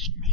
punishment.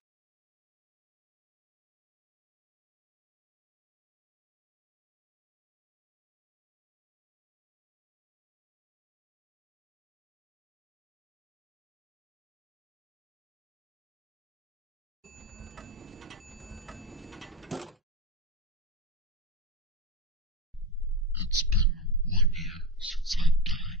It's been one year since I died.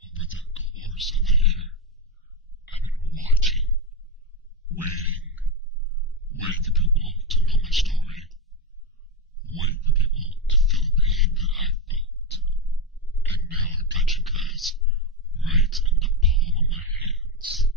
Over the course of the year, I've been watching, waiting, waiting to know my story, waiting for people to feel the pain that I felt. And now I got you guys right in the palm of my hands.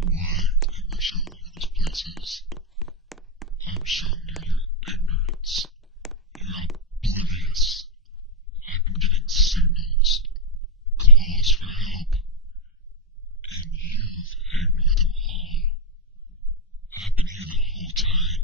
Why am I showing you these? I'm showing you your ignorance. You're oblivious. I've been getting signals, calls for help, and you've ignored them all. I've been here the whole time,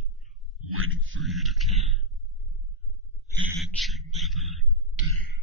waiting for you to care. And you never did.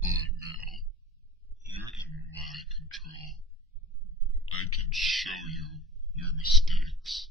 But now, you're in my control. I can show you your mistakes.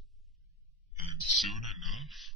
And soon enough,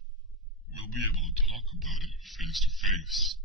we'll be able to talk about it face to face.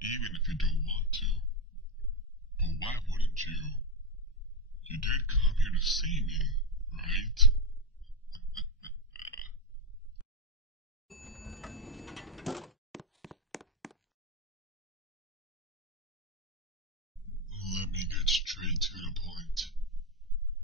Even if you don't want to. But why wouldn't you? You did come here to see me, right? Let me get straight to the point.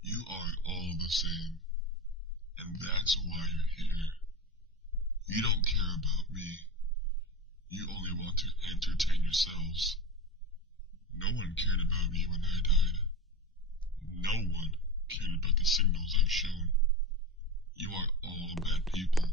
You are all the same, and that's why you're here. You don't care about me. You only want to entertain yourselves. No one cared about me when I died. No one cared about the signals I've shown. You are all bad people.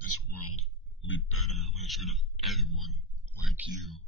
This world will be better when it's rid of everyone like you.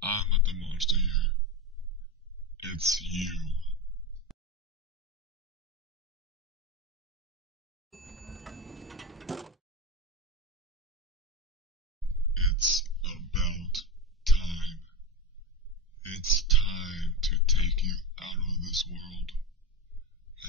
I'm not the monster here. It's you. It's about time. It's time to take you out of this world.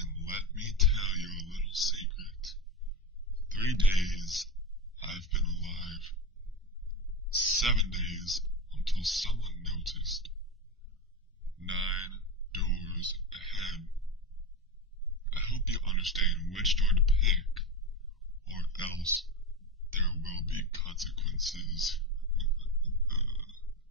And let me tell you a little secret. Three days I've been alive. Seven days until someone noticed. Nine doors ahead. I hope you understand which door to pick, or else there will be consequences.